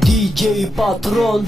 DJ Patron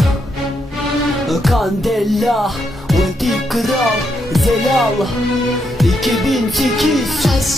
Kandela Ulti Kral Zelal 2008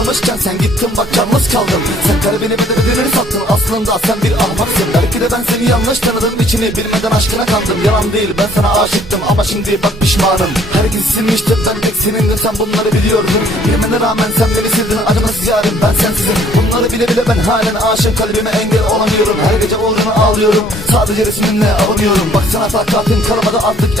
sen gittin bak yalnız kaldım. Sen kalbini bedebedenir sattın. Aslında sen bir ahmaksın Belki de ben seni yanlış tanıdım içini bilmeden aşkına kandım. Yalan değil ben sana aşıktım. Ama şimdi bak pişmanım. Herkes silmişti ben tek senindim. Sen bunları biliyordun. Bilmene rağmen sen beni sildin. Acımasız yarim ben sensizim. Bunları bile bile ben halen aşık kalbime engel olamıyorum. Her gece uğruna ağlıyorum. Sadece resminle avınıyorum Baksana takatim. Kalmadı artık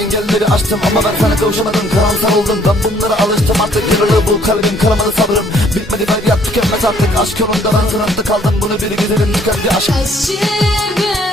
engelleri aştım. Ama ben sana kavuşamadım. Karamsar oldum. Ben bunlara alıştım. Artık yaralı bu kalbim. Kalmadı sabrım Bitmedi feryat tükenmez artık aşk yolunda ben sınıfta kaldım. Bunu bir güzelim tükendi aşk. Aşığım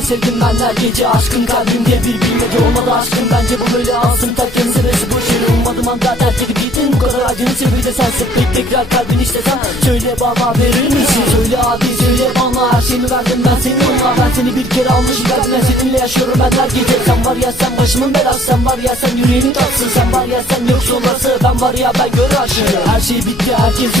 sevdim ben her gece aşkın kalbimde bir bilmece olmadı aşkın. Bence bu böyle alsın tak kendisi bu şiir ummadım anda terk edip gittin bu kadar acını sebebi de sensin. Pek tekrar kalbin istesem söyle bana verir misin? Söyle abi söyle bana. Her şeyimi verdim ben senin ona. Ben seni bir kere almışım. Kalbime seninle yaşıyorum ben her gece. Sen var ya sen başımın belası. Sen var ya sen yüreğimin tatsın sen var ya sen yoksa olası ben var ya ben gör aşığı her şey bitti herkes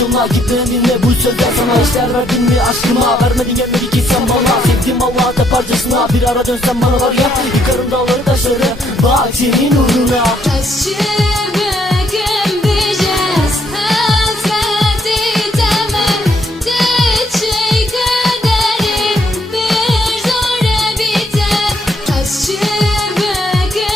yoluna gittin dinle bu sözler sana işler verdin mi? Aşkıma vermedin gelmedi ki sen bana sevdiğim Allah'a da parçasına bir ara dönsen bana var ya yıkarım dağları taşları bak senin uğruna. Aşığım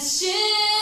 question